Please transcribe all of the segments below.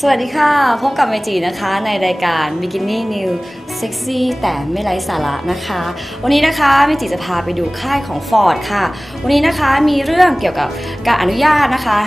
สวัสดีค่ะ พบกับเมจินะคะในรายการ Bikini New Sexy แต่ไม่ไร้สาระนะคะ วันนี้นะคะเมจิจะพาไปดูค่ายของ Ford ค่ะ วันนี้นะคะมีเรื่องเกี่ยวกับการอนุญาตนะคะ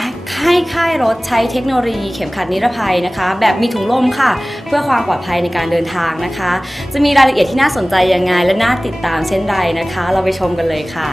ให้ค่ายรถใช้เทคโนโลยีเข็มขัดนิรภัยนะคะ แบบมีถุงลมค่ะ เพื่อความปลอดภัยในการเดินทางนะคะ จะมีรายละเอียดที่น่าสนใจยังไง และน่าติดตามเช่นใดนะคะ เราไปชมกันเลยค่ะ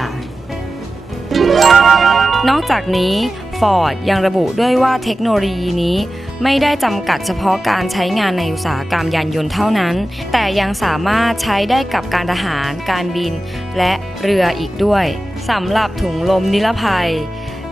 นอกจากนี้ ฟอร์ดยังระบุด้วยว่าเทคโนโลยีนี้ไม่ได้จำกัดเฉพาะการใช้งานในอุตสาหกรรมยานยนต์เท่านั้น แต่ยังสามารถใช้ได้กับการทหาร การบิน และเรืออีกด้วยสำหรับถุงลมนิรภัย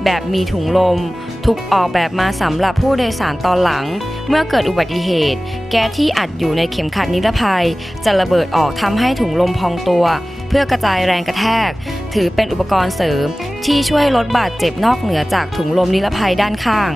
แบบมีถุงลม ถูกออกแบบมาสำหรับผู้โดยสารตอนหลัง เมื่อเกิดอุบัติเหตุ แก๊สที่อัดอยู่ในเข็มขัดนิรภัย จะระเบิดออกทำให้ถุงลมพองตัว เพื่อกระจายแรงกระแทก ถือเป็นอุปกรณ์เสริม ที่ช่วยลดบาดเจ็บนอกเหนือจากถุงลมนิรภัยด้านข้าง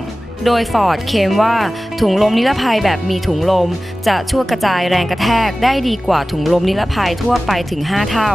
โดยฟอร์ดเคมว่าถุงลมนิรภัยแบบมีถุงลม จะช่วยกระจายแรงกระแทกได้ดีกว่าถุงลมนิรภัยทั่วไปถึง 5 เท่า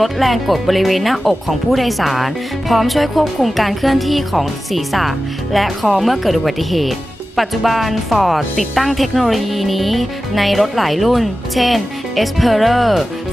ลดแรงกดบริเวณหน้าอกของผู้โดยสาร พร้อมช่วยควบคุมการเคลื่อนที่ของศีรษะ และคอเมื่อเกิดอุบัติเหตุ ปัจจุบัน Ford ติดตั้งเทคโนโลยีนี้ในรถหลายรุ่น เช่น Explorer,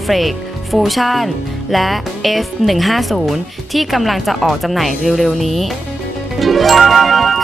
f r e g Fusion และ F150 ที่กำลังจะออกจำหน่ายเร็วๆนี้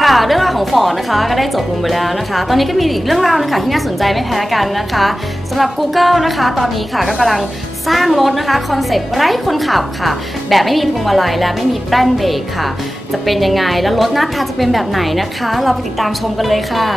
ค่ะเรื่องราวของฟอร์ดนะคะก็ได้จบลงไปแล้วนะคะ ตอนนี้ก็มีอีกเรื่องราวนึงค่ะที่น่าสนใจไม่แพ้กันนะคะสำหรับ Google นะคะ ตอนนี้ค่ะก็กำลัง สร้างรถนะคะคอนเซปต์ไร้คนขับค่ะ แบบไม่มีพวงมาลัยและไม่มีแป้นเบรกค่ะ จะเป็นยังไงแล้วรถหน้าตาจะเป็นแบบไหนนะคะ เราไปติดตามชมกันเลยค่ะ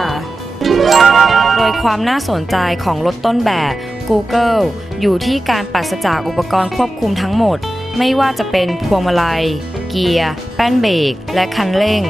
โดยความน่าสนใจของรถต้นแบบ Google อยู่ที่การปราศจากอุปกรณ์ควบคุมทั้งหมด ไม่ว่าจะเป็นพวงมาลัย เกียร์ แป้นเบรกและคันเร่ง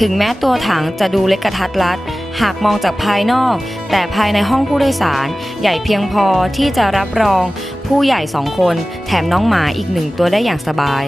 ถึงแม้ตัวถังจะดูเล็กกระทัดรัด หากมองจากภายนอก แต่ภายในห้องผู้โดยสาร ใหญ่เพียงพอที่จะรับรอง ผู้ใหญ่สองคน แถมน้องหมาอีกหนึ่งตัวได้อย่างสบาย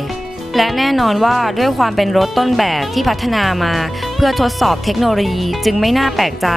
และแน่นอนว่าด้วยความเป็นรถต้นแบบที่พัฒนามา เพื่อทดสอบเทคโนโลยีจึงไม่น่าแปลกใจ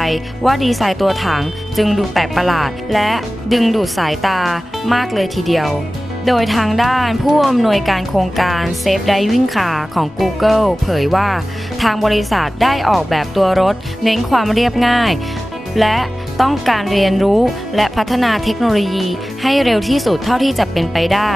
ว่าดีไซน์ตัวถังจึงดูแปลกประหลาด และดึงดูดสายตามากเลยทีเดียว โดยทางด้านผู้อำนวยการโครงการ Safe Driving Car ของ Google เผยว่า ทางบริษัทได้ออกแบบตัวรถ เน้นความเรียบง่าย และต้องการเรียนรู้และพัฒนาเทคโนโลยีให้เร็วที่สุดเท่าที่จะเป็นไปได้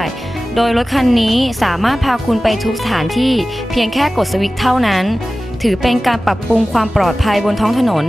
โดยรถคันนี้สามารถพาคุณไปทุกสถานที่เพียงแค่กดสวิตช์เท่านั้น ถือเป็นการปรับปรุงความปลอดภัยบนท้องถนน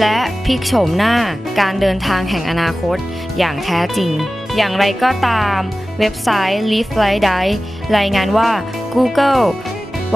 และพลิกโฉมหน้าการเดินทางแห่งอนาคตอย่างแท้จริง อย่างไรก็ตามเว็บไซต์ Live Flight i v e รายงานว่า Google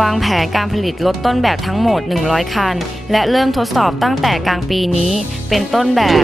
วางแผนการผลิตรถต้นแบบทั้งหมด 100 คัน และเริ่มทดสอบตั้งแต่กลางปีนี้เป็นต้นแบบ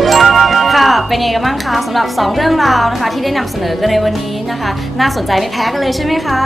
ค่ะ เป็นไงกันบ้างคะสำหรับ 2 เรื่องราวนะคะ ที่ได้นำเสนอกันในวันนี้นะคะ น่าสนใจไม่แพ้กันเลยใช่ไหมคะ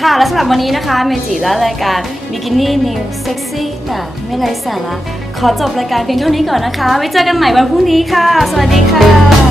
ค่ะ และสำหรับวันนี้นะคะเมจิและรายการ Bikini New Sexy แต่ไม่ไร้สาระขอจบรายการเพียงเท่านี้ก่อนนะคะ ไว้เจอกันใหม่วันพรุ่งนี้ค่ะ สวัสดีค่ะ